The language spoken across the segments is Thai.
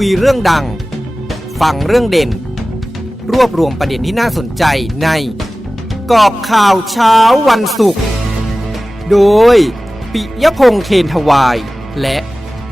คุยเรื่องดัง ฟังเรื่องเด่น รวบรวมประเด็นที่น่าสนใจในกอบข่าวเช้าวันศุกร์โดย ปิยพงษ์เทนทวาย และ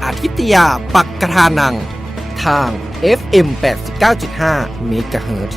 อาทิตยาปักกระทานัง ทาง FM 89.5 MHz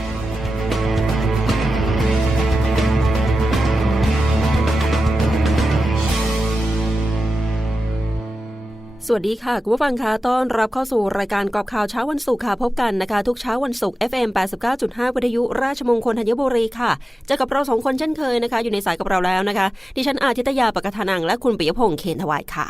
สวัสดีค่ะ คุณผู้ฟังคะต้อนรับเข้าสู่รายการกรอบข่าวเช้าวันศุกร์ค่ะ พบกันนะคะ ทุกเช้าวันศุกร์ FM 89.5 วิทยุราชมงคลธัญบุรีค่ะเจอกับเราสองคนเช่นเคยนะคะ อยู่ในสายกับเราแล้วนะคะ ดิฉันอาทิตยาปกทานัง และคุณปิยพงษ์เคนทวายค่ะ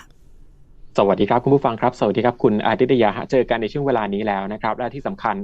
สวัสดีครับคุณผู้ฟังครับ สวัสดีครับคุณอาทิตยาฮะเจอกันในช่วงเวลานี้แล้วนะครับ และที่สำคัญ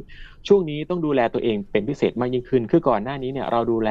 ช่วงนี้ต้องดูแลตัวเองเป็นพิเศษมากยิ่งขึ้น คือก่อนหน้านี้เนี่ยเราดูแล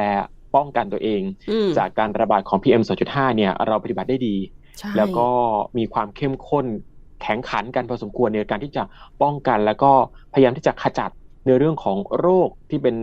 ป้องกันตัวเองอืมจากการระบาดของ PM 2.5เนี่ยเราปฏิบัติได้ดีใช่แล้วก็มีความเข้มข้น แข็งขันกันพอสมควรในการที่จะป้องกัน แล้วก็พยายามที่จะขจัดในเรื่องของโรคที่เป็น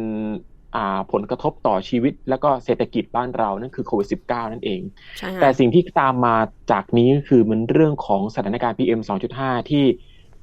อ่าผลกระทบต่อชีวิต แล้วก็เศรษฐกิจบ้านเรานั่นคือโควิด -19 นั่นเองใช่ค่ะแต่สิ่งที่ตามมาจากนี้ก็คือมันเรื่องของสถานการณ์ PM 2.5 ที่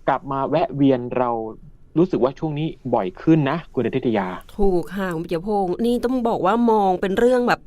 กลับมาแวะเวียนเรารู้สึกว่าช่วงนี้บ่อยขึ้นนะ คุณอาทิตยา ถูกค่ะคุณปิยพงษ์นี่ต้องบอกว่ามองเป็นเรื่องแบบ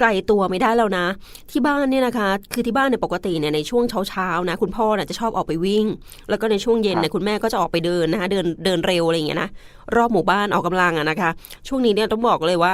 ไกลตัวไม่ได้แล้วนะ ที่บ้านเนี่ยนะคะ คือที่บ้านเนี่ยปกติเนี่ยในช่วงเช้าๆนะคุณพ่อเนี่ยจะชอบออกไปวิ่ง แล้วก็ในช่วงเย็นเนี่ยครับคุณแม่ก็จะออกไปเดินนะคะเดินเดินเร็วอะไรอย่างเงี้ยนะรอบหมู่บ้านออกกำลังอะนะคะ ช่วงนี้เนี่ยต้องบอกเลยว่า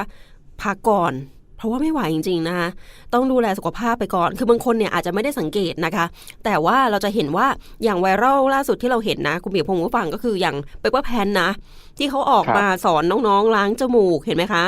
พักก่อนเพราะว่าไม่ไหวจริงๆนะคะต้องดูแลสุขภาพไปก่อน คือบางคนเนี่ยอาจจะไม่ได้สังเกตนะคะ แต่ว่าเราจะเห็นว่าอย่างไวรัลล่าสุดที่เราเห็นนะ คุณเบียร์พงศ์ผู้ฟังก็คืออย่างเปเปอร์แพนนะ ที่เขาออกครับมาสอนน้องๆล้างจมูกเห็นไหมคะ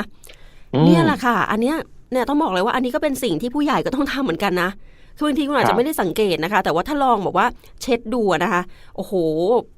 อืมเนี่ยแหละค่ะ อันเนี้ย เนี่ยต้องบอกเลยว่าอันนี้ก็เป็นสิ่งที่ผู้ใหญ่ก็ต้องทำเหมือนกันนะคือบางทีคุณอาจครัจะบไม่ได้สังเกตนะคะ แต่ว่าถ้าลองแบบว่าเช็ดดูอะนะคะ โอ้โห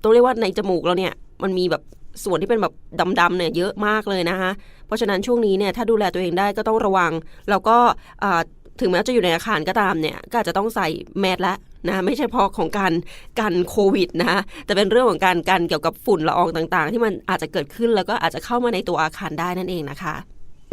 ต้องเรียกว่าในจมูกเราเนี่ยมันมีแบบส่วนที่เป็นแบบดำๆเนี่ยเยอะมากเลยนะคะ เพราะฉะนั้นช่วงนี้เนี่ยถ้าดูแลตัวเองได้ก็ต้องระวัง แล้วก็อ่าถึงแม้จะอยู่ในอาคารก็ตามเนี่ยก็อาจจะต้องใส่แมสละนะไม่ใช่เพราะของการกันโควิดนะคะแต่เป็นเรื่องของการกันเกี่ยวกับฝุ่นละอองต่างๆ ที่มันอาจจะเกิดขึ้นแล้วก็อาจจะเข้ามาในตัวอาคารได้นั่นเองนะคะ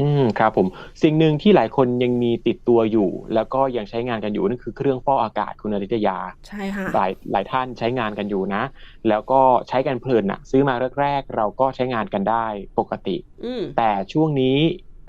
อืมครับผมสิ่งหนึ่งที่หลายคนยังมีติดตัวอยู่ แล้วก็ยังใช้งานกันอยู่นั่นคือเครื่องฟอกอากาศคุณอาทิตยา ใช่ค่ะหลายหลายท่านใช้งานกันอยู่นะ แล้วก็ใช้กันเพลินนะซื้อมาแรกๆ เราก็ใช้งานกันได้ปกติอืมแต่ช่วงนี้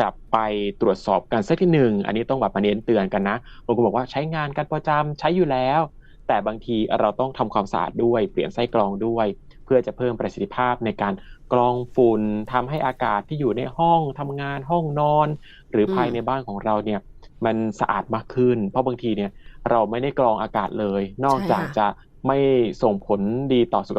กลับไปตรวจสอบกันสักทีหนึ่งอันนี้ต้องแบบมาเน้นเตือนกันนะบางคนบอกว่าใช้งานกันประจำใช้อยู่แล้ว แต่บางทีเราต้องทำความสะอาดด้วยเปลี่ยนไส้กรองด้วย เพื่อจะเพิ่มประสิทธิภาพในการ กรองฝุ่นทำให้อากาศที่อยู่ในห้องทำงานห้องนอน หรือภายในบ้านของเราเนี่ยมันสะอาดมากขึ้น เพราะบางทีเนี่ยเราไม่ได้กรองอากาศเลย นอกจากจะไม่ส่งผลดีต่อสุข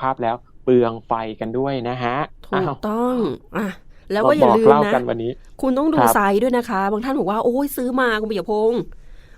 ภาพแล้ว เปลืองไฟกันด้วยนะฮะถูอ้ากวต้องอะแล้วก็อย่าบอกลืมเล่านะกันวันนี้คุณต้องดูครับไซส์ด้วยนะคะ บางท่านบอกว่าโอ้ยซื้อมาคุณปิยพงศ์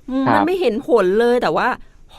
อืมครับมันไม่เห็นผลเลยแต่ว่า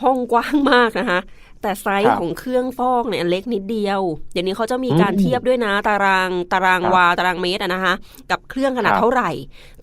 ห้องกว้างมากนะคะ แต่ไซคส์รับของเครื่องฟอกเนี่ยเล็กนิดเดียว เดี๋ยวนี้เขาจะมีการอืมเทียบด้วยนะ ตารางตารางครับวาตารางเมตรอะนะคะ กับเครื่องขนาดครับเท่าไหร่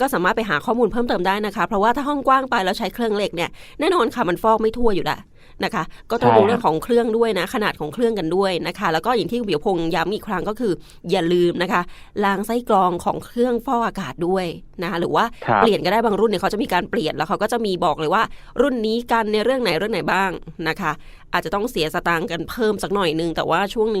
ก็สามารถไปหาข้อมูลเพิ่มเติมได้นะคะ เพราะว่าถ้าห้องกว้างไปแล้วใช้เครื่องเล็กเนี่ยแน่นอนค่ะมันฟอกไม่ทั่วอยู่และ นะคะ ก็ต้องใช่ดูครับเรื่องของเครื่องด้วยนะ ขนาดของเครื่องกันด้วยนะคะ แล้วก็อย่างที่คุณปิยพงษ์ย้ำอีกครั้งก็คือ อย่าลืมนะคะล้างไส้กรองของเครื่องฟอกอากาศด้วยนะคะหรือว่าครับเปลี่ยนก็ได้บางรุ่นเนี่ยเขาจะมีการเปลี่ยนแล้วเขาก็จะมีบอกเลยว่า รุ่นนี้กันในเรื่องไหนเรื่องไหนบ้างนะคะ อาจจะต้องเสียสตางค์กันเพิ่มสักหน่อยนึงแต่ว่าช่วงนึ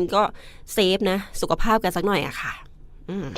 งก็เซฟนะสุขภาพกันสักหน่อยอะค่ะอืม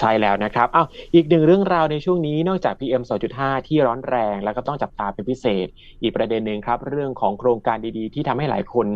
ใช่แล้วนะครับอ้าวอีกหนึ่งเรื่องราวในช่วงนี้นอกจาก PM 2.5 ที่ร้อนแรง แล้วก็ต้องจับตาเป็นพิเศษ อีกประเด็นหนึ่งครับ เรื่องของโครงการดีๆ ที่ทำให้หลายคน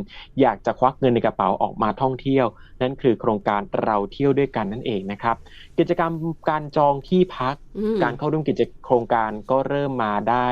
อยากจะควักเงินในกระเป๋าออกมาท่องเที่ยว นั่นคือโครงการเราเที่ยวด้วยกันนั่นเองนะครับ กิจกรรมการจองที่พักอืมการเข้าร่วมกิจโครงการก็เริ่มมาได้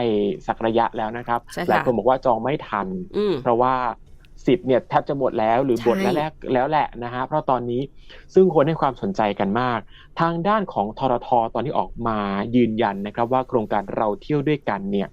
สักระยะแล้วนะครับใช่ค่ะหลายคนบอกว่าจองไม่ทันอืมเพราะว่า สิทธิ์เนี่ยแทบจะหมดแล้วหรือใช่หมดแล้วแหละแล้วแหละนะฮะเพราะตอนนี้ซึ่งคนให้ความสนใจกันมาก ทางด้านของทรทตอนที่ออกมายืนยันนะครับ ว่าโครงการเราเที่ยวด้วยกันเนี่ย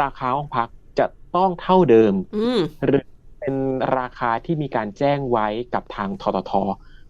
ราคาห้องพักจะต้องเท่าเดิมอืมหรือเป็นราคาที่มีการแจ้งไว้กับทางททท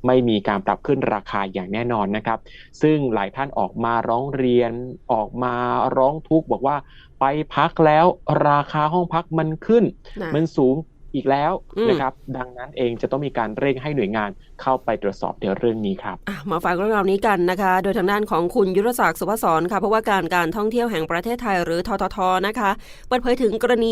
ไม่มีการปรับขึ้นราคาอย่างแน่นอนนะครับ ซึ่งหลายท่านออกมาร้องเรียนออกมาร้องทุกข์บอกว่าไปพักแล้วราคาห้องพักมันขึ้นนะมันสูง อีกแล้วอืมนะครับ ดังนั้นเองจะต้องมีการเร่งให้หน่วยงานเข้าไปตรวจสอบในเรื่องนี้ครับอะมาฟังเรื่องราวนี้กันนะคะ โดยทางด้านของคุณยุทธศักดิ์สุภศรค่ะเพราะว่าการการท่องเที่ยวแห่งประเทศไทยหรือทททนะคะเปิดเผยถึงกรณี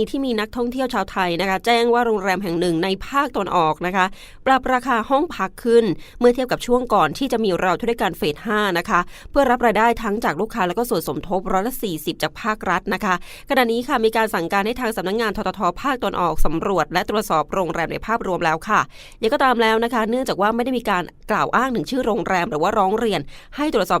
ที่มีนักท่องเที่ยวชาวไทยนะคะ แจ้งว่าโรงแรมแห่งหนึ่งในภาคตะวันออกนะคะ ปรับราคาห้องพักขึ้น เมื่อเทียบกับช่วงก่อนที่จะมีเราทุรการเฟส5นะคะ เพื่อรับรายได้ทั้งจากลูกค้าแล้วก็ส่วนสมทบร้อยละ40 จากภาครัฐนะคะขณะนี้ค่ะมีการสั่งการให้ทางสำนักงงานทททภาคตะวันออกสำรวจและตรวจสอบโรงแรมในภาพรวมแล้วค่ะยังก็ตามแล้วนะคะ เนื่องจากว่าไม่ได้มีการกล่าวอ้างถึงชื่อโรงแรมหรือว่าร้องเรียน ให้ตรวจสอบ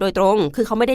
โดยตรง คือเขาไม่ได้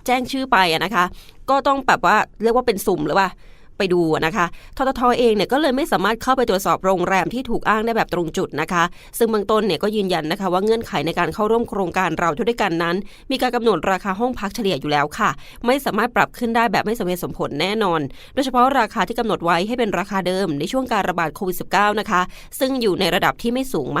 แจ้งชื่อไปนะคะ ก็ต้องแบบว่าเรียกว่าเป็นสุ่มหรือว่า ไปดูนะคะทททเองเนี่ยก็เลยไม่สามารถเข้าไปตรวจสอบโรงแรมที่ถูกอ้างได้แบบตรงจุดนะคะ ซึ่งเบื้องต้นเนี่ยก็ยืนยันนะคะว่าเงื่อนไขในการเข้าร่วมโครงการเราทุกด้วยกันนั้น มีการกำหนดราคาห้องพักเฉลี่ยอยู่แล้วค่ะ ไม่สามารถปรับขึ้นได้แบบไม่สมเหตุสมผลแน่นอน โดยเฉพาะราคาที่กำหนดไว้ให้เป็นราคาเดิมในช่วงการระบาดโควิด -19 นะคะ ซึ่งอยู่ในระดับที่ไม่สูงม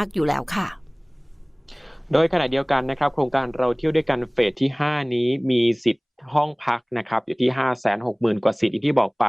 ากอยู่แล้วค่ะโดยขณะเดียวกันนะครับ โครงการเราเที่ยวด้วยกันเฟสที่ 5 นี้มีสิทธิ์ ห้องพักนะครับอยู่ที่ 5 6 0 0 0 0 กว่าสิทธิ์อย่างที่บอกไป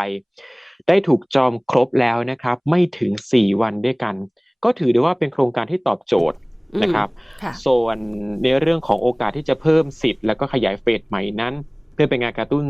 ได้ถูกจองครบแล้วนะครับ ไม่ถึง 4 วันด้วยกัน ก็ถือได้ว่าเป็นโครงการที่ตอบโจทย์นะครับค่ะส่วนในเรื่องของโอกาสที่จะเพิ่มสิทธิ์แล้วก็ขยายเฟสใหม่นั้น เพื่อเป็นการกระตุ้น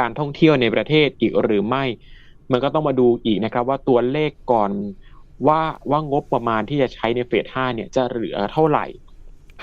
การท่องเที่ยวในประเทศอีกหรือไม่ มันก็ต้องมาดูอีกนะครับ ว่าตัวเลขก่อนว่าว่างบประมาณที่จะใช้ในเฟส 5 เนี่ยจะเหลือเท่าไหร่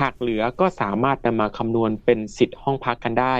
หากเหลือก็สามารถนำมาคำนวณเป็นสิทธิ์ห้องพักกันได้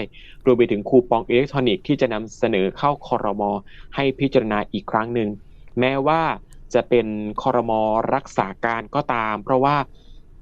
รวมไปถึงคูปองอิเล็กทรอนิกส์ที่จะนำเสนอเข้าคอรมอให้พิจารณาอีกครั้งหนึ่ง แม้ว่าจะเป็นคอรมอรักษาการก็ตาม เพราะว่า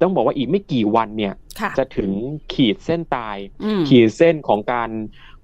ต้องบอกว่าอีกไม่กี่วันเนี่ยค่ะจะถึงขีดเส้นตายอืมขีดเส้นของการ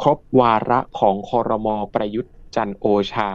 ครบวาระของคอรมอประยุทธ์จันทร์โอชา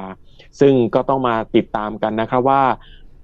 ซึ่งก็ต้องมาติดตามกันนะครับว่า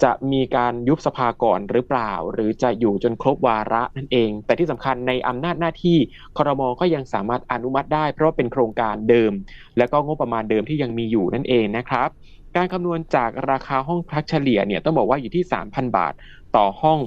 จะมีการยุบสภาก่อนหรือเปล่า หรือจะอยู่จนครบวาระนั่นเอง แต่ที่สำคัญในอำนาจหน้าที่คอรมอก็ยังสามารถอนุมัติได้ เพราะเป็นโครงการเดิม และก็งบประมาณเดิมที่ยังมีอยู่นั่นเองนะครับ การคำนวณจากราคาห้องพักเฉลี่ยเนี่ยต้องบอกว่าอยู่ที่ 3,000 บาทต่อห้อง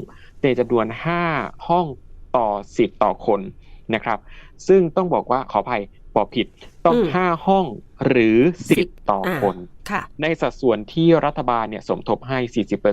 ในจำนวน 5 ห้องต่อสิทธิ์ต่อคนนะครับ ซึ่งต้องบอกว่าขออภัย บอกผิด ต้องอืม5ห้องหรือสิทธิ์ต่ออาคนค่ะในสัดส่วนที่รัฐบาลเนี่ยสมทบให้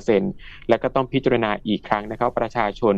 40%และก็ต้องพิจารณาอีกครั้งนะครับ ประชาชน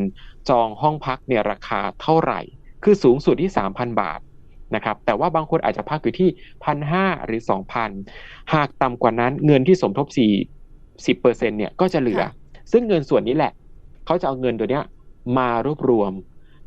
จองห้องพักเนี่ยราคาเท่าไหร่ คือสูงสุดที่ 3,000 บาทนะครับแต่ว่าบางคนอาจจะพักอยู่ที่ 1,500 หรือ 2,000 หากต่ำกว่านั้นเงินที่สมทบ4 10%เนี่ยก็จะเหลือค่ะซึ่งเงินส่วนนี้แหละ เขาจะเอาเงินตัวเนี้ยมารวบรวม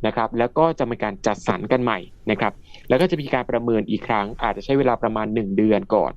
นะครับแล้วก็จะมีการจัดสรรกันใหม่นะครับ แล้วก็จะมีการประเมินอีกครั้ง อาจจะใช้เวลาประมาณ 1 เดือนก่อน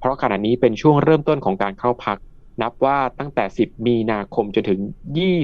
เพราะขณะนี้เป็นช่วงเริ่มต้นของการเข้าพัก นับว่าตั้งแต่ 10 มีนาคมจนถึง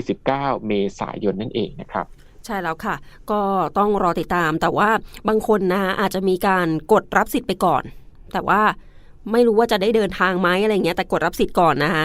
29 เมษายนนั่นเองนะครับใช่แล้วค่ะ ก็ต้องรอติดตามแต่ว่าบางคนนะอาจจะมีการกดรับสิทธิ์ไปก่อน แต่ว่า ไม่รู้ว่าจะได้เดินทางไหมอะไรเงี้ยแต่กดรับสิทธิ์ก่อนนะคะ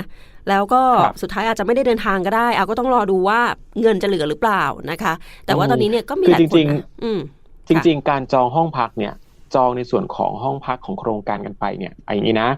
แล้วก็ครับสุดท้ายอาจจะไม่ได้เดินทางก็ได้เอาก็ต้องรอดูว่าเงินจะเหลือหรือเปล่านะคะ แต่ว่าตอนนี้เนี่ยก็มีหลายคือคจรินงๆนะอืมจริงๆการจองห้องพักเนี่ย จองในส่วนของห้องพักของโครงการกันไปเนี่ยไอ้อย่างนี้นะ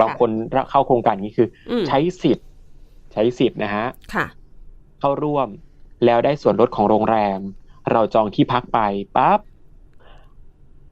บางคนเข้าโครงการนี้คืออมใช้สิทธิ์ ใช้สิทธิ์นะฮะค่ะเข้าร่วมแล้วได้ส่วนลดของโรงแรม เราจองที่พักไปปั๊บ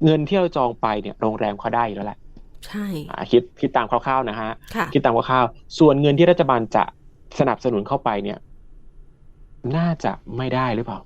เงินที่เราจองไปเนี่ย โรงแรมเขาได้อยู่แล้วแหละ ใช่อ่าคิดคิดตามคร่าวๆนะฮะค่ะคิดตามคร่าวๆส่วนเงินที่รัฐบาลจะสนับสนุนเข้าไปเนี่ย น่าจะไม่ได้หรือเปล่า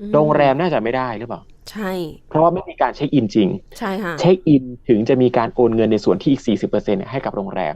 อืมโรงแรมน่าจะไม่ได้หรือเปล่า ใช่ เพราะว่าไม่มีการเช็คอินจริง ใช่ค่ะ เช็คอินถึงจะมีการโอนเงินในส่วนที่อีก 40%เนี่ยให้กับโรงแรม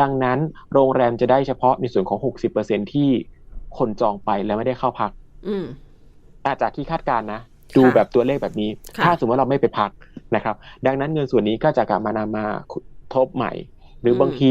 ดังนั้นโรงแรมจะได้เฉพาะในส่วนของ 60%ที่คนจองไปแล้วไม่ได้เข้าพัก อืมอาจากที่คาดการณ์นะ ดูแบบตัวเลขแบบนี้ค่ะถ้าสมมติว่าเราไม่ไปพัก นะครับ ดังนั้นเงินส่วนนี้ก็จะกลับมานำมาทบใหม่ หรืออบางที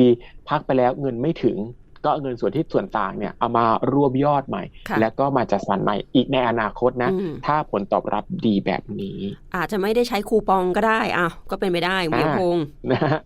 พักไปแล้วเงินไม่ถึง ก็เอาเงินส่วนที่ส่วนต่างเนี่ยเอามารวบยอดใหม่ค่ะแล้วก็มาจัดสรรใหม่อีกในอนาคตนะอืมถ้าผลตอบรับดีแบบนี้ อาจจะไม่ได้ใช้คูปองก็ได้อ้าวก็เป็นไปได้คุณอ่าพงษ์นะฮะ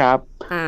ครับ อ่า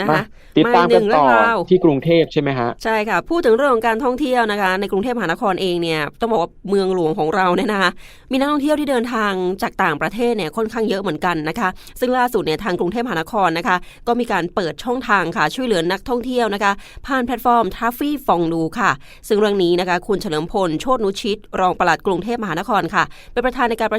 นะมาคะติดตามกันต่อมาอีกหนึ่งเรื่องราวที่กรุงเทพใช่ไหมฮะใช่ค่ะ พูดถึงเรื่องของการท่องเที่ยวนะคะ ในกรุงเทพมหานครเองเนี่ยต้องบอกว่าเมืองหลวงของเราเนี่ยนะคะมีนักท่องเที่ยวที่เดินทางจากต่างประเทศเนี่ยค่อนข้างเยอะเหมือนกันนะคะ ซึ่งล่าสุดเนี่ยทางกรุงเทพมหานครนะคะ ก็มีการเปิดช่องทางค่ะช่วยเหลือนักท่องเที่ยวนะคะ ผ่านแพลตฟอร์มทัฟฟี่ฟองดูค่ะ ซึ่งเรื่องนี้นะคะ คุณเฉลิมพลโชตนุชิต รองปลัดกรุงเทพมหานครค่ะเป็นประธานในการปร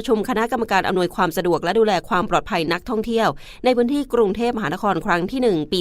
ะชุมคณะกรรมการอำนวยความสะดวก และดูแลความปลอดภัยนักท่องเที่ยว ในพื้นที่กรุงเทพมหานครครั้งที่ 1 ปี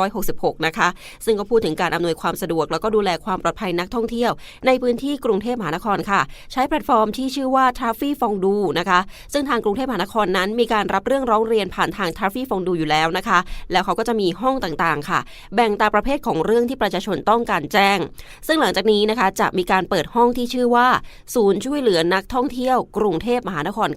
2566 นะคะ ซึ่งก็พูดถึงการอำนวยความสะดวก แล้วก็ดูแลความปลอดภัยนักท่องเที่ยว ในพื้นที่กรุงเทพมหานครค่ะ ใช้แพลตฟอร์มที่ชื่อว่า t r a f f y f o n d u นะคะ ซึ่งทางกรุงเทพมหานครนั้นมีการรับเรื่องร้องเรียนผ่านทาง t r a f f y f o n d u อยู่แล้วนะคะ แล้วเขาก็จะมีห้องต่างๆ ค่ะ แบ่งตามประเภทของเรื่องที่ประชาชนต้องการแจ้ง ซึ่งหลังจากนี้นะคะจะมีการเปิดห้องที่ชื่อว่า ศูนย์ช่วยเหลือนักท่องเที่ยว กรุงเทพมหานคร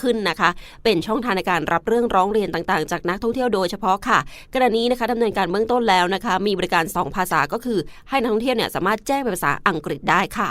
ขึ้นนะคะ เป็นช่องทางในการรับเรื่องร้องเรียนต่างๆ จากนักท่องเที่ยวโดยเฉพาะค่ะขณะนี้นะคะดำเนินการเบื้องต้นแล้วนะคะ มีบริการ 2 ภาษาก็คือ ให้นักท่องเที่ยวเนี่ยสามารถแจ้งเป็นภาษาอังกฤษได้ค่ะ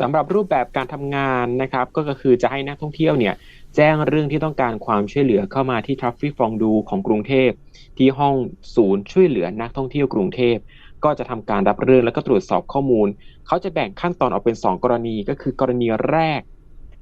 สำหรับรูปแบบการทำงานนะครับ ก็คือจะให้นักท่องเที่ยวเนี่ยแจ้งเรื่องที่ต้องการความช่วยเหลือเข้ามาที่ Traffic f o n d u ของกรุงเทพ ที่ห้องศูนย์ช่วยเหลือนักท่องเที่ยวกรุงเทพ ก็จะทำการรับเรื่องแล้วก็ตรวจสอบข้อมูล เขาจะแบ่งขั้นตอนออกเป็น 2 กรณีก็คือกรณีแรก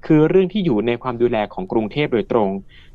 คือเรื่องที่อยู่ในความดูแลของกรุงเทพโดยตรง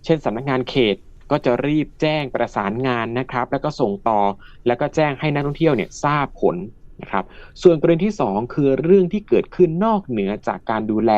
เช่นสำนักงานเขต ก็จะรีบแจ้งประสานงานนะครับ แล้วก็ส่งต่อแล้วก็แจ้งให้นักท่องเที่ยวเนี่ยทราบผลนะครับ ส่วนกรณีที่ 2 คือเรื่องที่เกิดขึ้นนอกเหนือจากการดูแล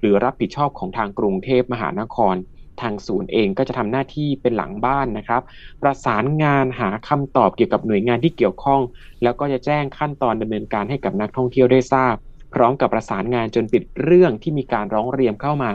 หรือรับผิดชอบของทางกรุงเทพมหานคร ทางศูนย์เองก็จะทำหน้าที่เป็นหลังบ้านนะครับ ประสานงานหาคำตอบเกี่ยวกับหน่วยงานที่เกี่ยวข้อง แล้วก็จะแจ้งขั้นตอนดำเนินการให้กับนักท่องเที่ยวได้ทราบ พร้อมกับประสานงานจนปิดเรื่องที่มีการร้องเรียนเข้ามา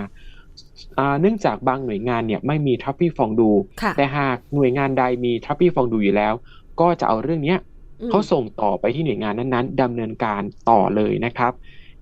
เนื่องจากบางหน่วยงานเนี่ยไม่มีทัฟฟี่ฟองดูค่ะแต่หากหน่วยงานใดมีทัฟฟี่ฟองดูอยู่แล้ว ก็จะเอาเรื่องเนี้ยอืมเขาส่งต่อไปที่หน่วยงานนั้นๆดำเนินการต่อเลยนะครับ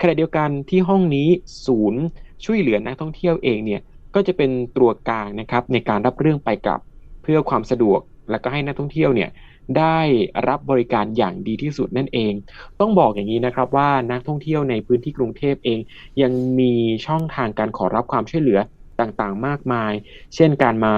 ขณะเดียวกันที่ห้องนี้ศูนย์ช่วยเหลือนักท่องเที่ยวเองเนี่ยก็จะเป็นตัวกลางนะครับในการรับเรื่องไปกลับ เพื่อความสะดวกแล้วก็ให้นักท่องเที่ยวเนี่ย ได้รับบริการอย่างดีที่สุดนั่นเอง ต้องบอกอย่างนี้นะครับว่านักท่องเที่ยวในพื้นที่กรุงเทพเอง ยังมีช่องทางการขอรับความช่วยเหลือต่างๆ มากมาย เช่นการมา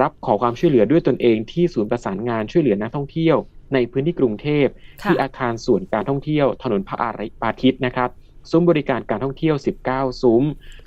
รับขอความช่วยเหลือด้วยตนเองที่ศูนย์ประสานงานช่วยเหลือนักท่องเที่ยวในพื้นที่กรุงเทพค่ะที่อาคารส่วนการท่องเที่ยว ถนนพระอาริปาทิตย์นะครับ ซุ้มบริการการท่องเที่ยว 19 ซุ้ม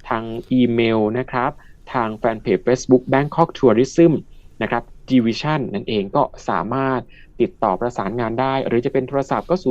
ทางอีเมลนะครับ ทางแฟนเพจ Facebook Bangkok Tourism นะครับ Division นั่นเองก็สามารถติดต่อประสานงานได้ หรือจะเป็นโทรศัพท์ก็ 02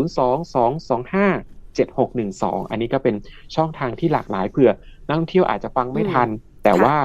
225 7612 อันนี้ก็เป็นช่องทางที่หลากหลายเผื่อนักท่องเที่ยวอาจจะฟังไม่ทัน แต่ค่ะว่า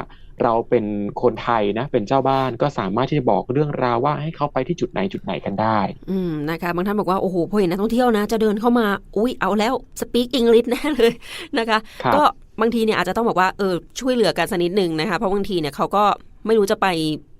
เราเป็นคนไทยนะ เป็นเจ้าบ้านก็สามารถที่จะบอกเรื่องราวว่าให้เขาไปที่จุดไหนจุดไหนกันได้ อืมนะคะบางท่านบอกว่า โอ้โหพอเห็นนักท่องเที่ยวนะ จะเดินเข้ามา อุ้ยเอาแล้วสปีกอังกฤษแน่เลยนะคะครับก็บางทีเนี่ยอาจจะต้องบอกว่าเออช่วยเหลือกันสักนิดหนึ่งนะคะ เพราะบางทีเนี่ยเขาก็ไม่รู้จะไป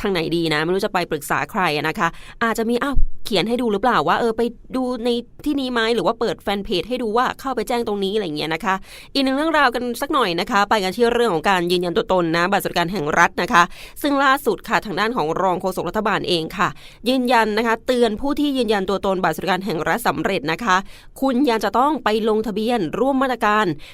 ทางไหนดีนะ ไม่รู้จะไปปรึกษาใครนะคะ อาจจะมีอ้าวเขียนให้ดูหรือเปล่าว่าเออไปดูในที่นี้ไหมหรือว่าเปิดแฟนเพจให้ดูว่าเข้าไปแจ้งตรงนี้อะไรเงี้ยนะคะ อีกหนึ่งเรื่องราวกันสักหน่อยนะคะ ไปกันที่เรื่องของการยืนยันตัวตนนะบัตรสวัสดิการแห่งรัฐนะคะ ซึ่งล่าสุดค่ะทางด้านของรองโฆษกรัฐบาลเองค่ะ ยืนยันนะคะ เตือนผู้ที่ยืนยันตัวตนบัตรสวัสดิการแห่งรัฐสำเร็จนะคะ คุณยังจะต้องไปลงทะเบียนร่วมมาตรการ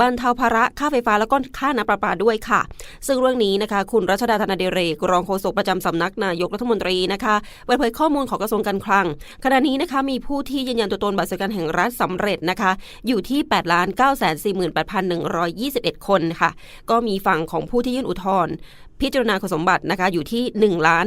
บรรเทาภาระค่าไฟฟ้าแล้วก็ค่าน้ำประปาด้วยค่ะ ซึ่งเรื่องนี้นะคะ คุณรัชดาธนเดเรกรองโฆษกประจำสำนักนายกรัฐมนตรีนะคะเปิดเผยข้อมูลของกระทรวงการคลัง ขณะนี้นะคะมีผู้ที่ยืนยันตัวตนบัตรสวัสดิการแห่งรัฐสำเร็จนะคะอยู่ที่8 9 4 8 1 2 1 คนค่ะ ก็มีฝั่งของผู้ที่ยื่นอุทธรณ์ พิจารณาคุณสมบัตินะคะอยู่ที่ 1 ล้าน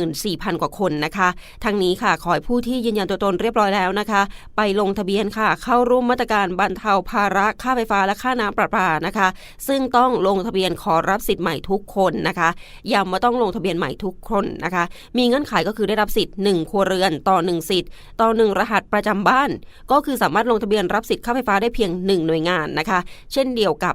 14,000 กว่าคนนะคะทั้งนี้ค่ะขอให้ผู้ที่ยืนยันตัวตนเรียบร้อยแล้วนะคะ ไปลงทะเบียนค่ะ เข้าร่วมมาตรการบรรเทาภาระค่าไฟฟ้าและค่าน้ำประปานะคะ ซึ่งต้องลงทะเบียนขอรับสิทธิ์ใหม่ทุกคนนะคะย้ำว่าต้องลงทะเบียนใหม่ทุกคนนะคะ มีเงื่อนไขก็คือได้รับสิทธิ์ 1 ครัวเรือนต่อ 1 สิทธิ์ ต่อ 1 รหัสประจำบ้าน ก็คือสามารถลงทะเบียนรับสิทธิ์ค่าไฟฟ้าได้เพียง 1 หน่วยงานนะคะ เช่นเดียวกับ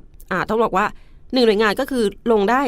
อ่าต้องบอกว่า 1 หน่วยงานก็คือลงได้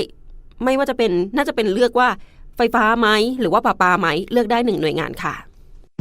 ไม่ว่าจะเป็นน่าจะเป็นเลือกว่าไฟฟ้าไหมหรือว่าประปาไหมเลือกได้1หน่วยงานค่ะ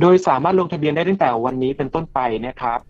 โดยสามารถลงทะเบียนได้ตั้งแต่วันนี้เป็นต้นไปนะครับ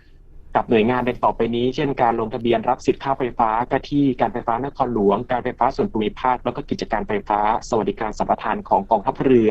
กับหน่วยงานดังต่อไปนี้ เช่นการลงทะเบียนรับสิทธิ์ค่าไฟฟ้าก็ที่การไฟฟ้านครหลวง การไฟฟ้าส่วนภูมิภาคแล้วก็กิจการไฟฟ้า สวัสดิการสัมปทานของกองทัพเรือ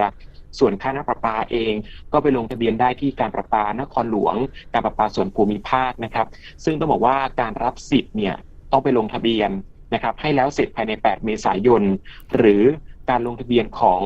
ส่วนค่าน้ำประปาเอง ก็ไปลงทะเบียนได้ที่การประปานครหลวง การประปาส่วนภูมิภาคนะครับ ซึ่งต้องบอกว่าการรับสิทธิ์เนี่ยต้องไปลงทะเบียน นะครับให้แล้วเสร็จภายใน 8 เมษายน หรือการลงทะเบียนของ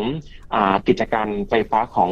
อกิจการไฟฟ้าของ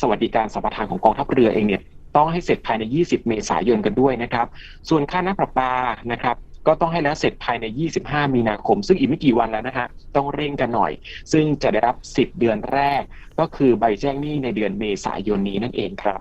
สวัสดิการสัมปทานของกองทัพเรือเองเนี่ยต้องให้เสร็จภายใน 20 เมษายนกันด้วยนะครับ ส่วนค่าน้ำประปานะครับก็ต้องให้แล้วเสร็จภายใน 25 มีนาคม ซึ่งอีกไม่กี่วันแล้วนะฮะ ต้องเร่งกันหน่อย ซึ่งจะได้รับสิทธิ์เดือนแรก ก็คือใบแจ้งหนี้ในเดือนเมษายนนี้นั่นเองครับ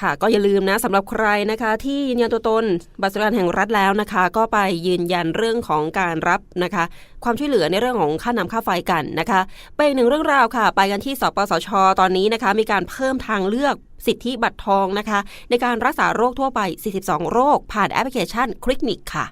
ค่ะก็อย่าลืมนะสำหรับใครนะคะ ที่ยืนยันตัวตนบัตรสวัสดิการแห่งรัฐแล้วนะคะ ก็ไปยืนยันเรื่องของการรับนะคะ ความช่วยเหลือในเรื่องของค่าน้ำค่าไฟกันนะคะไปอีกหนึ่งเรื่องราวค่ะ ไปกันที่สปสช ตอนนี้นะคะ มีการเพิ่มทางเลือกสิทธิบัตรทองนะคะ ในการรักษาโรคทั่วไป 42 โรค ผ่านแอปพลิเคชันคลิกนิกค่ะ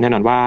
แน่นอนว่า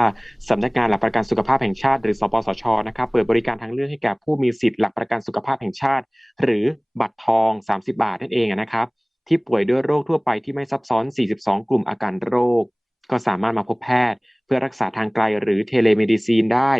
สำนักงานหลักประกันสุขภาพแห่งชาติ หรือสปสชนะครับเปิดบริการทางเลือกให้แก่ผู้มีสิทธิ์หลักประกันสุขภาพแห่งชาติ หรือบัตรทอง 30 บาทนั่นเองนะครับที่ป่วยด้วยโรคทั่วไปที่ไม่ซับซ้อน 42 กลุ่มอาการโรค ก็สามารถมาพบแพทย์ เพื่อรักษาทางไกลหรือเทเลเมดิซีนได้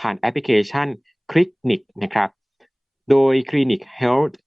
ผ่านแอปพลิเคชันคลิกนิกนะครับโดยคลินิกเฮลท์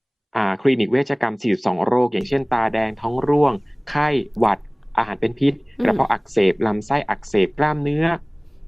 คลินิกเวชกรรม 42 โรค อย่างเช่นตาแดงท้องร่วง ไข้หวัด อาหารเป็นพิษอืมกระเพาะอักเสบลำไส้อักเสบกล้ามเนื้อ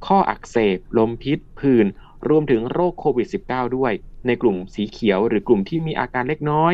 ข้ออักเสบ ลมพิษผื่นรวมถึงโรคโควิด -19 ด้วย ในกลุ่มสีเขียวหรือกลุ่มที่มีอาการเล็กน้อย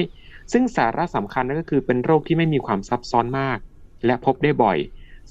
ซึ่งสาระสำคัญนั่นก็คือเป็นโรคที่ไม่มีความซับซ้อนมาก และพบได้บ่อย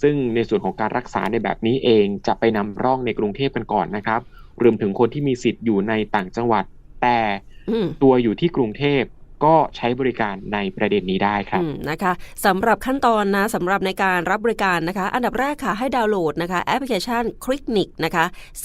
ซึ่งในส่วนของการรักษาในแบบนี้เองจะไปนำร่องในกรุงเทพกันก่อนนะครับรวมถึงคนที่มีสิทธิ์อยู่ในต่างจังหวัด แต่อืมตัวอยู่ที่กรุงเทพ ก็ใช้บริการในประเด็นนี้ได้ครับนะคะสำหรับขั้นตอนนะสำหรับในการรับบริการนะคะ อันดับแรกค่ะให้ดาวน์โหลดนะคะแอปพลิเคชันคลิกนิกนะคะ C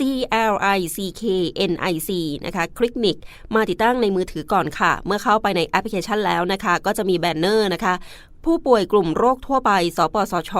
L I C K N I C นะคะคลิกนิกมาติดตั้งในมือถือก่อนค่ะ เมื่อเข้าไปในแอปพลิเคชันแล้วนะคะ ก็จะมีแบนเนอร์นะคะ ผู้ป่วยกลุ่มโรคทั่วไป สปสช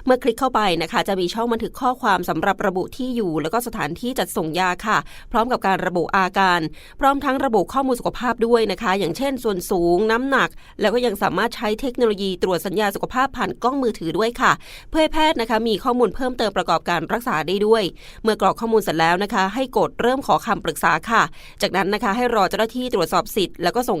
เมื่อคลิกเข้าไปนะคะ จะมีช่องบันทึกข้อความสำหรับระบุที่อยู่ แล้วก็สถานที่จัดส่งยาค่ะ พร้อมกับการระบุอาการ พร้อมทั้งระบุข้อมูลสุขภาพด้วยนะคะ อย่างเช่น ส่วนสูงน้ำหนัก แล้วก็ยังสามารถใช้เทคโนโลยีตรวจสัญญาสุขภาพผ่านกล้องมือถือด้วยค่ะ เพื่อให้แพทย์นะคะมีข้อมูลเพิ่มเติมประกอบการรักษาได้ด้วย เมื่อกรอกข้อมูลเสร็จแล้วนะคะ ให้กดเริ่มขอคำปรึกษาค่ะ จากนั้นนะคะให้รอเจ้าหน้าที่ตรวจสอบสิทธิ์แล้วก็ส่ง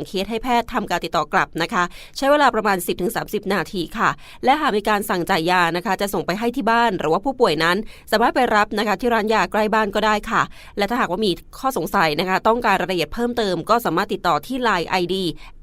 เคสให้แพทย์ทำการติดต่อกลับนะคะ ใช้เวลาประมาณ 10-30นาทีค่ะ และหากมีการสั่งจ่ายยานะคะ จะส่งไปให้ที่บ้านหรือว่าผู้ป่วยนั้น สามารถไปรับนะคะที่ร้านยาใกล้บ้านก็ได้ค่ะ และถ้าหากว่ามีข้อสงสัยนะคะ ต้องการรายละเอียดเพิ่มเติมก็สามารถติดต่อที่ Line ID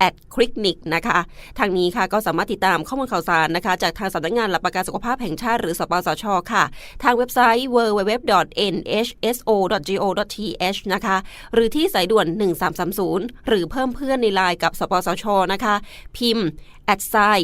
at clinic นะคะทางนี้ค่ะก็สามารถติดตามข้อมูลข่าวสารนะคะ จากทางสำนักงานหลักประกันสุขภาพแห่งชาติหรือสปสชค่ะ ทางเว็บไซต์ www.nhso.go.th นะคะ หรือที่สายด่วน 1330 หรือเพิ่มเพื่อนในไลน์กับสปสชนะคะ พิมพ์ at sign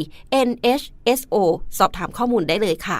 nhso สอบถามข้อมูลได้เลยค่ะ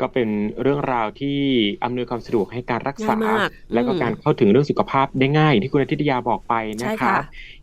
ก็เป็นเรื่องราวที่อำนวยความสะดวกให้การรักษาง่ายมากแล้วก็อืมการเข้าถึงเรื่องสุขภาพได้ง่ายอย่างที่คุณอาทิตยาบอกไปนะใช่ครัค่ะบ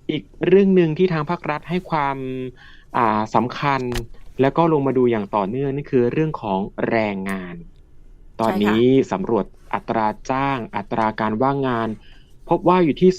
อีกเรื่องหนึ่งที่ทางภาครัฐให้ความอ่าสำคัญ แล้วก็ลงมาดูอย่างต่อเนื่องนี่คือเรื่องของแรงงาน ตอนนี้สำรวจอัตราจ้าง อัตราการว่างงาน พบว่าอยู่ที่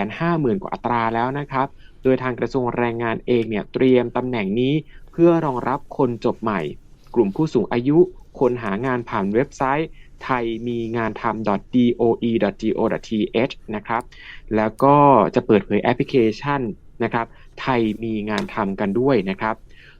250,000 กว่าอัตราแล้วนะครับ โดยทางกระทรวงแรงงานเองเนี่ยเตรียมตำแหน่งนี้เพื่อรองรับคนจบใหม่ กลุ่มผู้สูงอายุ คนหางานผ่านเว็บไซต์ไทยมีงานทำ doe.go.th นะครับ แล้วก็จะเปิดเผยแอปพลิเคชันนะครับ ไทยมีงานทำกันด้วยนะครับ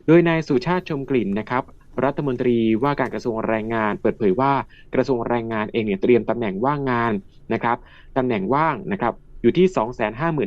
โดยนายสุชาติชมกลิ่นนะครับ รัฐมนตรีว่าการกระทรวงแรงงาน เปิดเผยว่ากระทรวงแรงงานเองเนี่ยเตรียมตำแหน่งว่างงานนะครับตำแหน่งว่างนะครับ อยู่ที่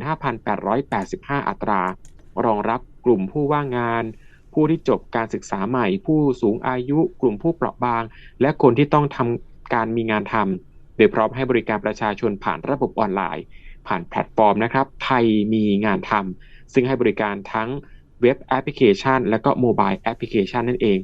255,885 อัตรา รองรับกลุ่มผู้ว่างงาน ผู้ที่จบการศึกษาใหม่ ผู้สูงอายุ กลุ่มผู้เปราะบาง และคนที่ต้องทำการมีงานทำโดยพร้อมให้บริการประชาชนผ่านระบบออนไลน์ ผ่านแพลตฟอร์มนะครับ ไทยมีงานทำซึ่งให้บริการทั้งเว็บแอปพลิเคชัน และก็โมบายแอปพลิเคชันนั่นเอง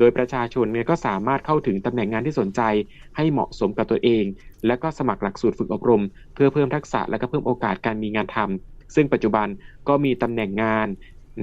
โดยประชาชนเนี่ยก็สามารถเข้าถึงตำแหน่งงานที่สนใจ ให้เหมาะสมกับตัวเอง และก็สมัครหลักสูตรฝึกอบรม เพื่อเพิ่มทักษะและก็เพิ่มโอกาสการมีงานทำซึ่งปัจจุบันก็มีตำแหน่งงาน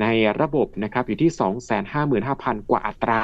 ในระบบนะครับอยู่ที่ 255,000 กว่าอัตรา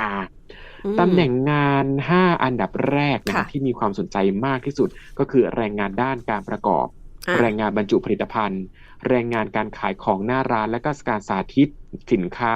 อืมตำแหน่งงาน 5 อันดับแรกนะค่ะที่มีความสนใจมากที่สุด ก็คือแรงงานด้านการประกอบอะแรงงานบรรจุผลิตภัณฑ์ แรงงานการขายของหน้าร้านและก็การสาธิตสินค้า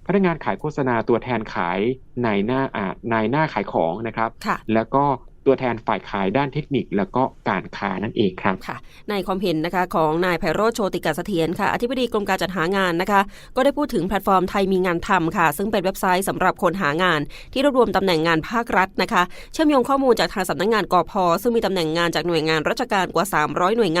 พนักงานขายโฆษณาตัวแทนขายในหน้าอ่านายหน้าขายของนะครับค่ะแล้วก็ ตัวแทนฝ่ายขายด้านเทคนิคแล้วก็การค้านั่นเองครับค่ะ ในความเห็นนะคะของนายไพโรจน์โชติกาเสถียรค่ะอธิบดีกรมการจัดหางานนะคะ ก็ได้พูดถึงแพลตฟอร์มไทยมีงานทำค่ะ ซึ่งเป็นเว็บไซต์สำหรับคนหางาน ที่รวบรวมตำแหน่งงานภาครัฐนะคะ เชื่อมโยงข้อมูลจากทางสำนักงานกพซึ่งมีตำแหน่งงานจากหน่วยงานราชการกว่า 300 หน่วยง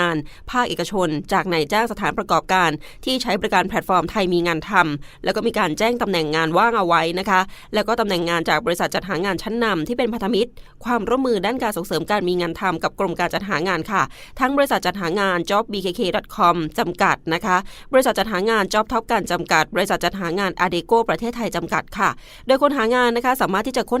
าน ภาคเอกชน จากนายจ้างสถานประกอบการ ที่ใช้บริการแพลตฟอร์มไทยมีงานทำแล้วก็มีการแจ้งตำแหน่งงานว่างเอาไว้นะคะ แล้วก็ตำแหน่งงานจากบริษัทจัดหางานชั้นนำที่เป็นพันธมิตร ความร่วมมือมือด้านการส่งเสริมการมีงานทำกับกรมการจัดหางานค่ะ ทั้งบริษัทจัดหางาน jobbkk.com จำกัดนะคะ บริษัทจัดหางาน Job Top การจำกัด บริษัทจัดหางาน Adeco ประเทศไทยจำกัดค่ะ โดยคนหางานนะคะสามารถที่จะค้น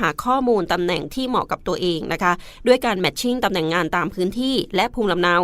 หาข้อมูลตำแหน่งที่เหมาะกับตัวเองนะคะ ด้วยการแมทชิ่งตำแหน่งงานตามพื้นที่ และภูมิลำเนา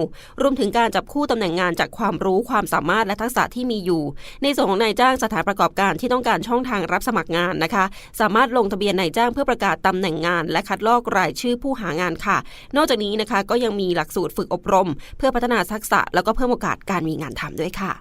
รวมถึงการจับคู่ตำแหน่งงานจากความรู้ความสามารถและทักษะที่มีอยู่ ในส่วนของนายจ้างสถานประกอบการที่ต้องการช่องทางรับสมัครงานนะคะ สามารถลงทะเบียนนายจ้างเพื่อประกาศตำแหน่งงาน และคัดลอกรายชื่อผูู้้หางานค่ะ นอกจากนี้นะคะก็ยังมีหลักสูตรฝึกอบรม เพื่อพัฒนาทักษะแล้วก็เพิ่มโอกาสการมีงานทำด้วยค่ะ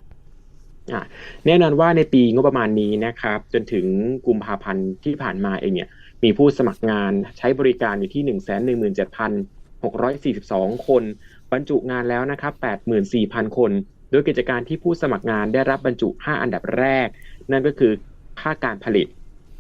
อะแน่นอนว่าในปีงบประมาณนี้นะครับ จนถึงกุมภาพันธ์ที่ผ่านมาเองเนี่ยมีผู้สมัครงานใช้บริการอยู่ที่ 1 1 7 642 คน บรรจุงานแล้วนะครับ 84,000 คน โดยกิจการที่ผู้สมัครงานได้รับบรรจุ 5 อันดับแรก นั่นก็คือภาคการผลิต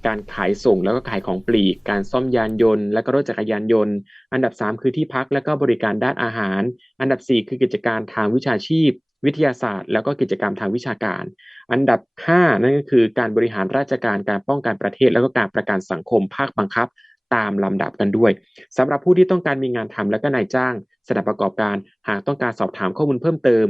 การขายส่งแล้วก็ขายของปลีก การซ่อมยานยนต์ และก็รถจักรยานยนต์ อันดับ 3 คือที่พักและก็บริการด้านอาหาร อันดับ 4 คือกิจการทางวิชาชีพ วิทยาศาสตร์ แล้วก็กิจกรรมทางวิชาการ อันดับ 5 นั่นก็คือการบริหารราชการการป้องกันประเทศ แล้วก็การประกันสังคมภาคบังคับตามลำดับกันด้วยสำหรับผู้ที่ต้องการมีงานทำและก็นายจ้างสถานประกอบการหากต้องการสอบถามข้อมูลเพิ่มเติม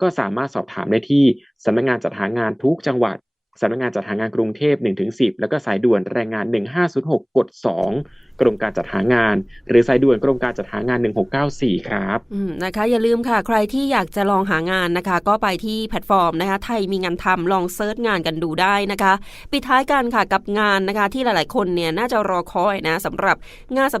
ก็สามารถสอบถามได้ที่สำนักงานจัดหางานทุกจังหวัด สำนักงานจัดหางานกรุงเทพ1-10 แล้วก็สายด่วนแรงงาน 1506 กด 2 กรมการจัดหางาน หรือสายด่วนกรมการจัดหางาน 1694 ครับอืมนะคะ อย่าลืมค่ะ ใครที่อยากจะลองหางานนะคะ ก็ไปที่แพลตฟอร์มนะคะ ไทยมีงานทำลองเซิร์ชงานกันดูได้นะคะ ปิดท้ายกันค่ะกับงานนะคะ ที่หลายๆ คนเนี่ยน่าจะรอคอยนะสำหรับงานสัป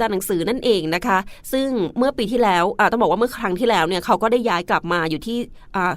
ดาห์หนังสือนั่นเองนะคะ ซึ่งเมื่อปีที่แล้วอ่าต้องบอกว่าเมื่อครั้งที่แล้วเนี่ยเขาก็ได้ย้ายกลับมาอยู่ที่อ่า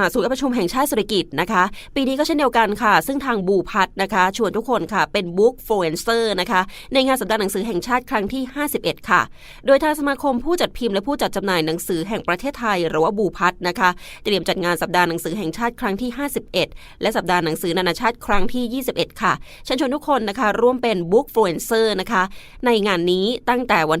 ศูนย์ประชุมแห่งชาติเศรษฐกิจนะคะ ปีนี้ก็เช่นเดียวกันค่ะ ซึ่งทางบูพัดนะคะ ชวนทุกคนค่ะเป็นบุ๊กโฟนเซอร์นะคะในงานสัปดาห์หนังสือแห่งชาติครั้งที่ 51 ค่ะ โดยทางสมาคมผู้จัดพิมพ์และผู้จัดจำหน่ายหนังสือแห่งประเทศไทยหรือว่าบูพัดนะคะ เตรียมจัดงานสัปดาห์หนังสือแห่งชาติครั้งที่ 51 และสัปดาห์หนังสือนานาชาติครั้งที่ 21 ค่ะเชิญชวนทุกคนนะคะ ร่วมเป็นบุ๊กโฟนเซอร์นะคะในงานนี้ตั้งแต่วัน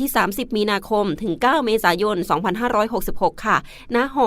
ที่ 30 มีนาคม ถึง 9 เมษายน 2566 ค่ะณหอ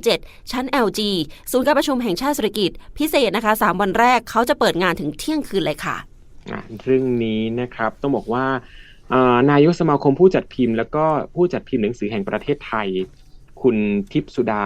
5-7ชั้น LG ศูนย์การประชุมแห่งชาติเศรษฐกิจพิเศษนะคะ 3 วันแรกเขาจะเปิดงานถึงเที่ยงคืนเลยค่ะอะเรื่องนี้นะครับต้องบอกว่าอ่านายกสมาคมผู้จัดพิมพ์ แล้วก็ผู้จัดพิมพ์หนังสือแห่งประเทศไทย คุณทิพย์สุดา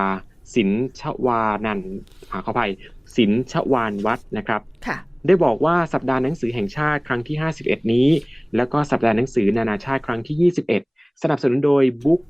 สินชวานันท์อ่าขออภัยสินชวานวัฒน์นะครับค่ะได้บอกว่าสัปดาห์หนังสือแห่งชาติครั้งที่ 51 นี้ แล้วก็สัปดาห์หนังสือนานาชาติครั้งที่ 21 สนับสนุนโดย Book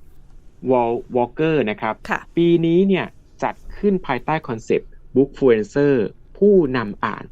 Wall Walker นะครับค่ะปีนี้เนี่ยจัด ขึ้นภายใต้คอนเซปต์ Bookfluencer ผู้นำอ่าน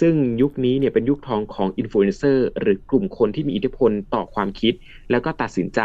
ซึ่งยุคนี้เนี่ยเป็นยุคทองของอินฟลูเอนเซอร์หรือกลุ่มคนที่มีอิทธิพลต่อความคิด แล้วก็ตัดสินใจ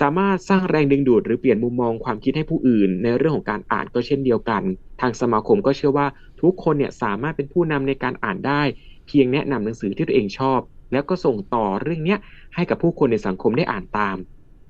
สามารถสร้างแรงดึงดูดหรือเปลี่ยนมุมมองความคิดให้ผู้อื่น ในเรื่องของการอ่านก็เช่นเดียวกัน ทางสมาคมก็เชื่อว่าทุกคนเนี่ยสามารถเป็นผู้นำในการอ่านได้ เพียงแนะนำหนังสือที่ตัวเองชอบ แล้วก็ส่งต่อเรื่องเนี้ยให้กับผู้คนในสังคมได้อ่านตาม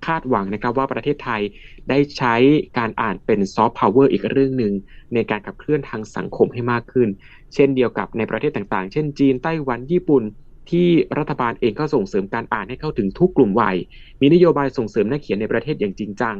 คาดหวังนะครับว่าประเทศไทยได้ใช้การอ่านเป็นซอฟต์พาวเวอร์อีกเรื่องหนึ่งในการขับเคลื่อนทางสังคมให้มากขึ้น เช่นเดียวกับในประเทศต่างๆ เช่นจีนไต้หวันญี่ปุ่น ที่รัฐบาลเองก็ส่งเสริมการอ่านให้เข้าถึงทุกกลุ่มวัย มีนโยบายส่งเสริมนักเขียนในประเทศอย่างจริงจัง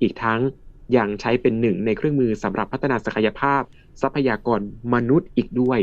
อีกทั้งยังใช้เป็นหนึ่งในเครื่องมือสำหรับพัฒนาศักยภาพ ทรัพยากรมนุษย์อีกด้วย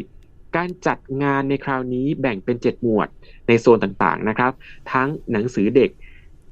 การจัดงานในคราวนี้แบ่งเป็น 7 หมวดในโซนต่างๆนะครับ ทั้งหนังสือเด็ก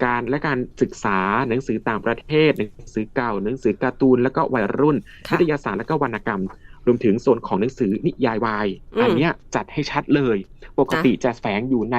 การและการศึกษาหนังสือต่างประเทศ หนังสือเก่า หนังสือการ์ตูน แล้วก็วัยรุ่นค่ะวิทยาศาสตร์และก็วรรณกรรม รวมถึงโซนของหนังสือนิยายวายอืมอันเนี้ยจัดให้ชัดเลย ปกติจะแฝงอยู่ใน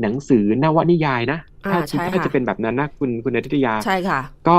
หนังสือนวนิยายนะอ่าถ้าใช่ถ้าค่ะจะเป็นแบบนั้นนะคุณคุณนิตยาใช่ค่ะ ก็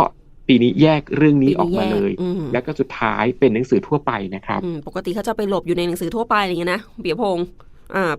ปีนี้แยกเรื่องนี้ปีนี้ออกมาเลยแยกอืมแล้วก็สุดท้ายเป็นหนังสือทั่วไปนะครับอืมปกติเขาจะไปหลบอยู่ในหนังสือทั่วไปอะไรอย่างเงี้ยนะเบียพงศ์อ่า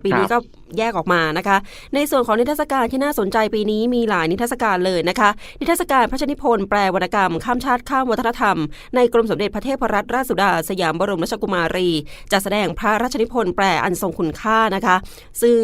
ปีนี้ครัก็บแยกออกมานะคะ ในส่วนของนิทรรศการที่น่าสนใจปีนี้มีหลายนิทรรศการเลยนะคะ นิทรรศการพระชนิพนธ์แปลวรรณกรรม ข้ามชาติข้ามวัฒนธรรม ในกรมสมเด็จพระเทพรัตนราชสุดาสยามบรมราชกุมารี จะแสดงพระราชนิพนธ์แปลอันทรงคุณค่านะคะ ซึ่ง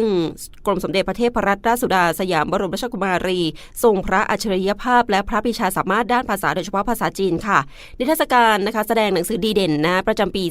กรมสมเด็จพระเทพรัตนราชสุดาสยามบรมราชกุมารีทรงพระอัจฉริยภาพ และพระปรีชาสามารถด้านภาษาโดยเฉพาะภาษาจีนค่ะ นิทรรศการนะคะแสดงหนังสือดีเด่นนะประจำปี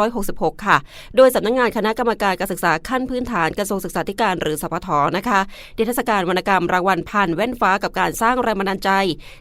2566 ค่ะ โดยสำนักงานคณะกรรมการการศึกษาขั้นพื้นฐานกระทรวงศึกษาธิการหรือสพทนะคะนิทรรศการวรรณกรรมรางวัลผ่านแว่นฟ้ากับการสร้างแรงบันดาลใจ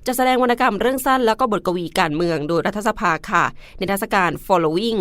จะแสดงวรรณกรรมเรื่องสั้นแล้วก็บทกวีการเมืองโดยรัฐสภาค่ะนิทรรศการ following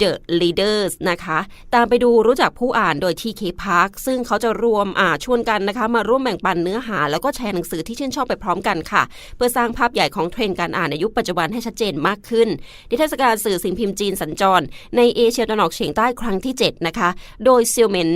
the leaders นะคะ ตามไปดูรู้จักผู้อ่านโดย TK Park ซึ่งเขาจะรวมอ่าชวนกันนะคะ มาร่วมแบ่งปันเนื้อหา แล้วก็แชร์หนังสือที่ชื่นชอบไปพร้อมกันค่ะ เพื่อสร้างภาพใหญ่ของเทรนด์การอ่านในยุคปัจจุบันให้ชัดเจนมากขึ้นนิทรรศการสื่อสิ่งพิมพ์จีนสัญจร ในเอเชียตะวันออกเฉียงใต้ครั้งที่ 7 นะคะ โดยเซียวเหมิน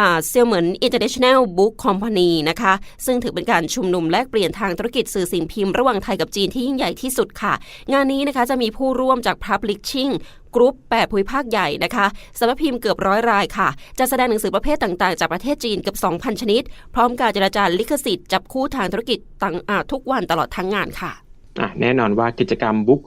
อ่าเซียวเหมิน International Book Company นะคะ ซึ่งถือเป็นการชุมนุมแลกเปลี่ยนทางธุรกิจสื่อสิ่งพิมพ์ระหว่างไทยกับจีนที่ยิ่งใหญ่ที่สุดค่ะ งานนี้นะคะจะมีผู้ร่วมจาก Publishing กรุ๊ปแปดภูมิภาคใหญ่นะคะสำนักพิมพ์เกือบร้อยรายค่ะ จะแสดงหนังสือประเภทต่างๆ จากประเทศจีนเกือบ 2,000 ชนิด พร้อมการเจรจาลิขสิทธิ์จับคู่ทางธุรกิจต่างทุกวันตลอดทั้งงานค่ะอะแน่นอนว่ากิจกรรมบุ๊ก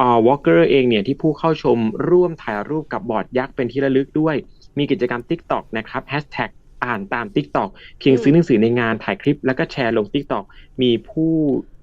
อ่าวอลเกอร์เองเนี่ยที่ผู้เข้าชมร่วมถ่ายรูปกับบอร์ดยักษ์เป็นที่ระลึกด้วย มีกิจกรรม TikTok นะครับแฮชแท็กอ่านตาม TikTok เพียงอืมซื้อหนังสือในงานถ่ายคลิป แล้วก็แชร์ลง TikTok มีผู้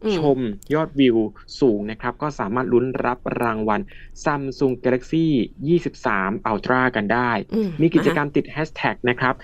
อืมชมยอดวิวสูงนะครับ ก็สามารถลุ้นรับรางวัล Samsung Galaxy 23 Ultra กันได้อืมีกิจกรรมติดแฮชแท็กนะครับ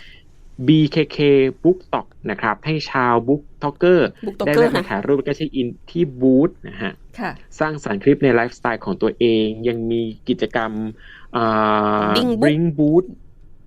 BKK Book Talk นะครับ ให้ชาว Book Talker บุ๊กต็อกได้เกอแวะร์มานะถ่ายรูปแล้วก็เช็คอินที่บูธนะฮะค่ะสร้างสรรค์คลิปในไลฟ์สไตล์ของตัวเอง ยังมีกิจกรรมอ่า Bing Book Bring Boot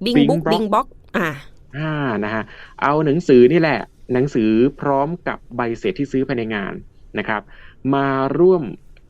บิง Bing บุ๊ก Block บิงบ็อกอ่า อ่านะฮะเอาหนังสือนี่แหละ หนังสือพร้อมกับใบเสร็จที่ซื้อภายในงานนะครับ มาร่วม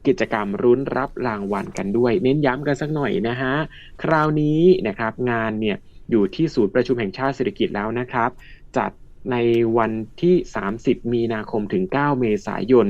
กิจกรรมรุ้นรับรางวัลกันด้วย เน้นย้ำกันสักหน่อยนะฮะคราวนี้นะครับงานเนี่ยอยู่ที่ศูนย์ประชุมแห่งชาติเศรษฐกิจแล้วนะครับ จัดในวันที่ 30 มีนาคมถึง 9 เมษายน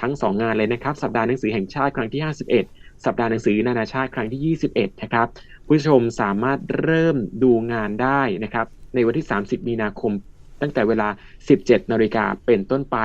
ทั้ง 2 งานเลยนะครับ สัปดาห์หนังสือแห่งชาติครั้งที่ 51 สัปดาห์หนังสือนานาชาติครั้งที่ 21 นะครับ ผู้ชมสามารถเริ่มดูงานได้นะครับ ในวันที่ 30 มีนาคม ตั้งแต่เวลา 17 นาฬิกาเป็นต้นไป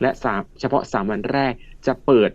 และเฉพาะ 3 วันแรกจะเปิด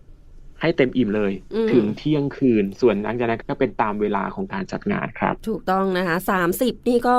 ให้เต็มอิ่มเลยอืมถึงเที่ยงคืน ส่วนหลังจากนั้นก็เป็นตามเวลาของการจัดงานครับ ถูกต้องนะคะ 30 นี่ก็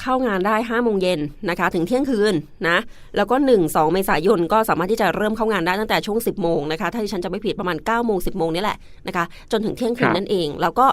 เข้างานได้5โมงเย็นนะคะ ถึงเที่ยงคืนนะ แล้วก็ 1 2 เมษายนก็สามารถที่จะเริ่มเข้างานได้ตั้งแต่ช่วง 10 โมงนะคะ ถ้าที่ฉันจะไม่ผิดประมาณ9โมง10โมงนี่แหละนะคะ จนถึงเที่ยงคืคนรับนั่นเอง แล้วก็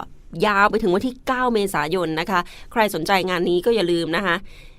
ยาวไปถึงวันที่ 9 เมษายนนะคะ ใครสนใจงานนี้ก็อย่าลืมนะคะ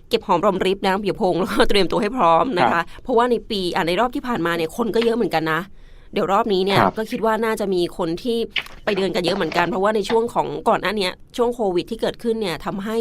เก็บหอมรอมริบนะเปียพงษ์แล้วก็เตรียมตัวให้พร้อมนะคะ เพราะว่าในปีอะในรอบที่ผ่านมาเนี่ยคนก็เยอะเหมือนกันนะ เดี๋ยวรอบนี้เนี่ยครับก็คิดว่าน่าจะมีคนที่ไปเดินกันเยอะเหมือนกัน เพราะว่าในช่วงของก่อนหน้าเนี้ยช่วงโควิดที่เกิดขึ้นเนี่ยทำให้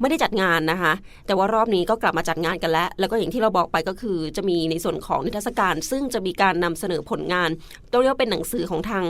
ไม่ได้จัดงานนะคะ แต่ว่ารอบนี้ก็กลับมาจัดงานกันแล้ว แล้วก็อย่างที่เราบอกไปก็คือจะมีในส่วนของนิทรรศการ ซึ่งจะมีการนำเสนอผลงานต้องเรียกว่าเป็นหนังสือของทาง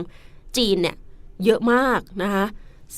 จีนเนี่ยเยอะมากนะคะ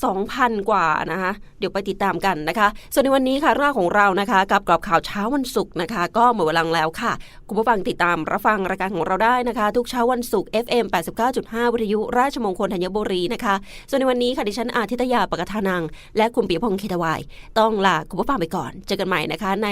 2,000 กว่านะคะเดี๋ยวไปติดตามกันนะคะ ส่วนในวันนี้ค่ะเรื่องของเรานะคะ กับกรอบข่าวเช้าวันศุกร์นะคะ ก็หมดเวลาแล้วค่ะ คุณผู้ฟังติดตามรับฟังรายการของเราได้นะคะ ทุกเช้าวันศุกร์ FM 89.5 วิทยุราชมงคลธัญบุรีนะคะ ส่วนในวันนี้ค่ะดิฉันอาทิตยาปกทานัง และคุณปียพงษ์เคทวายต้องลาคุณผู้ฟังไปก่อน เจอกันใหม่นะคะ ใน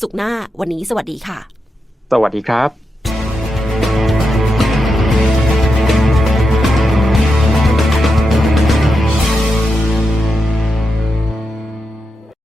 ศุกร์หน้าวันนี้สวัสดีค่ะ สวัสดีครับ